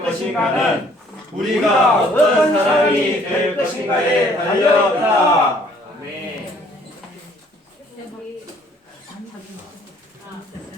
것인가는 우리가 어떤 사람이 될 것인가에 달려있다. 아멘.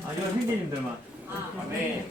아, 이건 행진님들만. 아멘.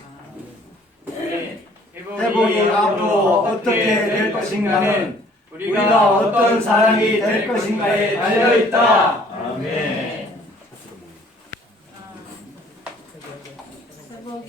네. 해보이 앞으로 어떻게 될 것인가는 우리가 어떤 사람이 될 것인가에 달려있다. 아멘.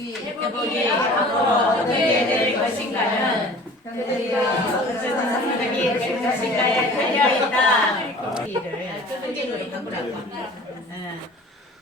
회복이 앞으로 어떻게 될 것인가는 그들이 어떤 사람이 될 것인가에 달려 있다. 이를 끈기로 바꾸라고.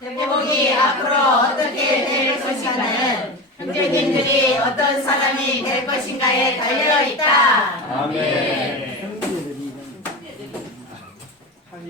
회복이 앞으로 어떻게 될 것인가는 형제님들이 어떤 사람이 될 것인가에 달려 있다. 아멘. 형제들이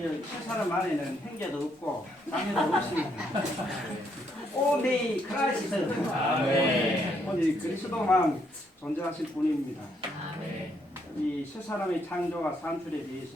세 사람 안에는 형제도 없고 자매도 없습니다. 오메이 크라시스 아멘. 오직 그리스도만 존재하실 뿐입니다. 아멘. 이세 사람의 창조와 산출에 대해서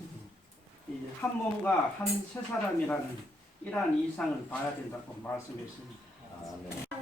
이한 몸과 한 세 사람이라는 이러한 이상을 봐야 된다고 말씀했습니다.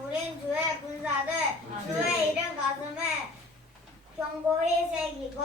우린 주의 군사들 주의 이름 가슴에 경고히 새기고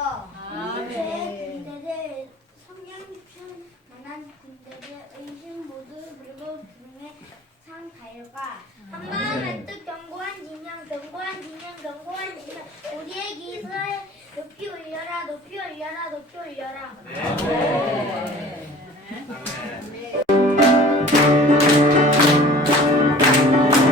주의 군대들 성령 준 만한 군대들 의심 모두 그리고 분명의 상 다일과 한마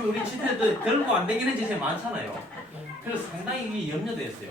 우리 지체들 들고 안 다니는 지체 많잖아요. 그래서 상당히 염려됐어요.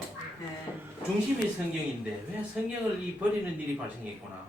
중심이 성경인데 왜 성경을 이 버리는 일이 발생했구나.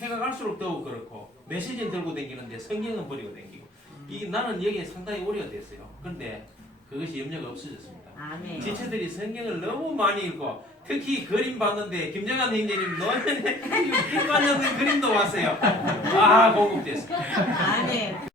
해가 갈수록 더욱 그렇고 메시지는 들고 다니는데 성경은 버리고 다니고 이 나는 여기에 상당히 우려됐어요. 그런데 그것이 염려가 없어졌습니다. 아멘. 지체들이 성경을 너무 많이 읽고 특히 그림 봤는데 김정한 형제님 너는 일관적인 그림도 왔어요. 아 공급됐어. 아멘.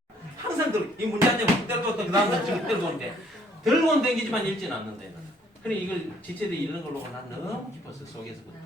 항상 들, 이 문제 한장 들고 또 그다음 저기 들고 오는데 들고 댕기지만 읽지는 않는데. 그래 이걸 지체들이 읽는 걸로 난 너무 기뻤어 속에서부터.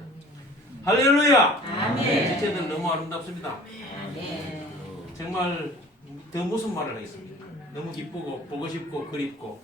할렐루야. 아멘. 지체들 너무 아름답습니다. 아멘. 정말 더 무슨 말을 하겠습니까? 너무 기쁘고 보고 싶고 그립고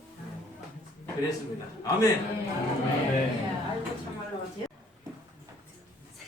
그랬습니다. 아멘.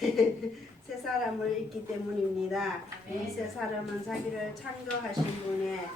세 사람을 잊기 때문입니다. 이세 사람은 자기를 창조하신 분의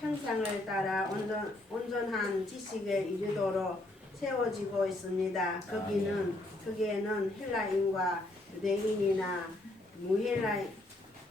형상을 따라 온전, 온전한 지식에 이르도록 세워지고 있습니다. 거기는 거기에는 헬라인과 유대인이나 무헬라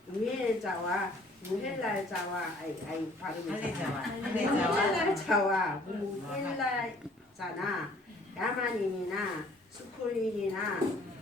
무헬자와 무헬라자와 아이 아이 발음이 무헬라자와 무헬라자나 야만인이나 스크린이나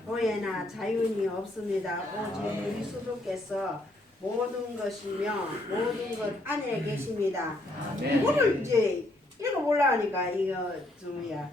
오해나 자윤이 없습니다. 오직 그리스도께서 모든 것이며 모든 것 안에 계십니다. 이거를 이제 읽어보려 하니까 이거 좀 뭐야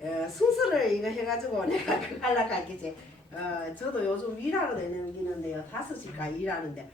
어, 순서를 이거 해가지고 내가 그 하려고 하겠지. 어, 저도 요즘 일하러 다니는데요. 다섯 시까지 일하는데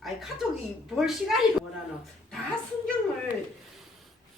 아니 카톡이 볼 시간이 뭐라노 다 성경을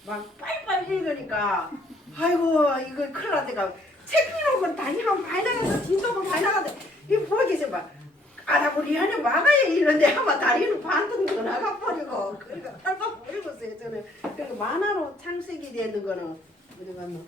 막 빨리빨리 읽으니까 아이고 이거 큰일 났다가 책 필요한 다니면 많이 나가서 진도가 많이 나가는데 이거 보기 있어 봐 아다보리 안에 막아야 이런데 아마 다리는 반등도 나가버리고 그러니까 탈박 보이고어요 저는 그러니까 만화로 창색이 되는 거는 어디 갔노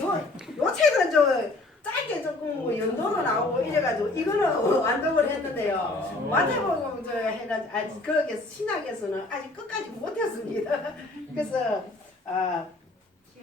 요, 요 책은 저 짧게 조금 뭐 연도로 나오고 이래가지고 이거는 완독을 했는데요. 마태복음 저 해가 아직 거기 신학에서는 아직 끝까지 못했습니다. 그래서 아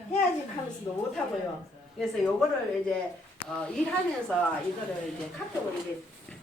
해야지 하면서도 못하고요. 그래서 요거를 이제 어, 일하면서 이거를 이제 카톡을 이제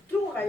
들고 가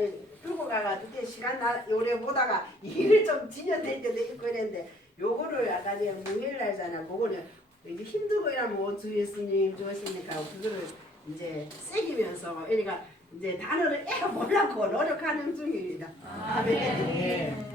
들고 가가 이제 시간 나 요래 보다가 일을 좀 진연될 때도 있고 이랬는데 요거를 아까 내가 무일 날잖아. 그거는 이제 힘들고 이러면 뭐 주 예수님 주시니까 그거를 이제 새기면서 이리가 이제 단어를 애 보려고 노력하는 중입니다. 아멘. 아멘.